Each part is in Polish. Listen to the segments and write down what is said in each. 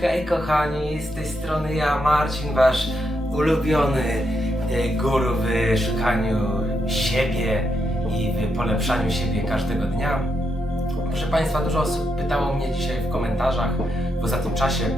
Hej kochani, z tej strony ja, Marcin, wasz ulubiony e, guru w szukaniu siebie i w polepszaniu siebie każdego dnia. Proszę Państwa, dużo osób pytało mnie dzisiaj w komentarzach w ostatnim czasie, e,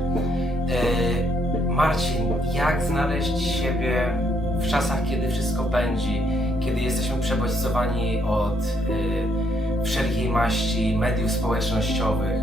Marcin, jak znaleźć siebie w czasach, kiedy wszystko pędzi, kiedy jesteśmy przebodźcowani od e, wszelkiej maści mediów społecznościowych,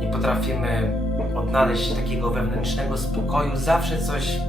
nie potrafimy odnaleźć takiego wewnętrznego spokoju, zawsze coś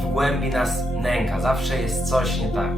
w głębi nas nęka, zawsze jest coś nie tak.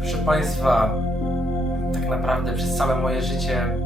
Proszę Państwa, tak naprawdę przez całe moje życie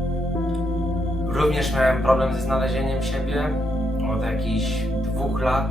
również miałem problem ze znalezieniem siebie od jakichś dwóch lat.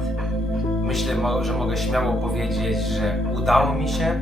Myślę, że mogę śmiało powiedzieć, że udało mi się.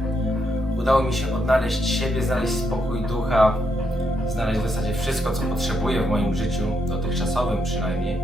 Udało mi się odnaleźć siebie, znaleźć spokój ducha, znaleźć w zasadzie wszystko, co potrzebuję w moim życiu, dotychczasowym przynajmniej.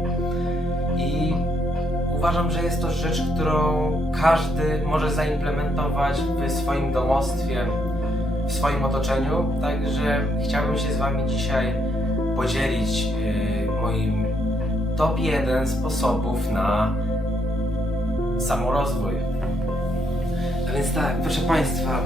I uważam, że jest to rzecz, którą każdy może zaimplementować w swoim domostwie, w swoim otoczeniu. Także chciałbym się z Wami dzisiaj podzielić yy, moim top 1 sposobów na samorozwój. A więc tak, proszę Państwa,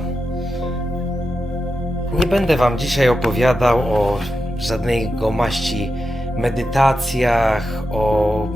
nie będę Wam dzisiaj opowiadał o żadnego maści medytacjach, o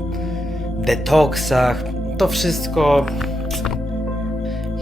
detoksach. To wszystko.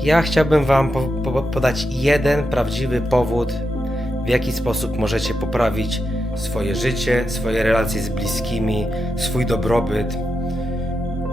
Ja chciałbym Wam po, po, podać jeden prawdziwy powód, w jaki sposób możecie poprawić swoje życie, swoje relacje z bliskimi, swój dobrobyt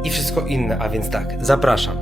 i wszystko inne. A więc tak, zapraszam.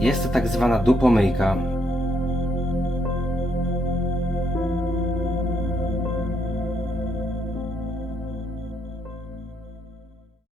Jest to tak zwana dupomyjka.